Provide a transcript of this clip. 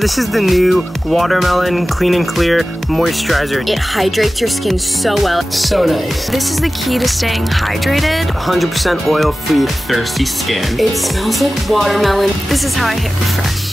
This is the new Watermelon Clean and Clear Moisturizer. It hydrates your skin so well. So nice. This is the key to staying hydrated. 100% oil free. Thirsty skin. It smells like watermelon. This is how I hit refresh.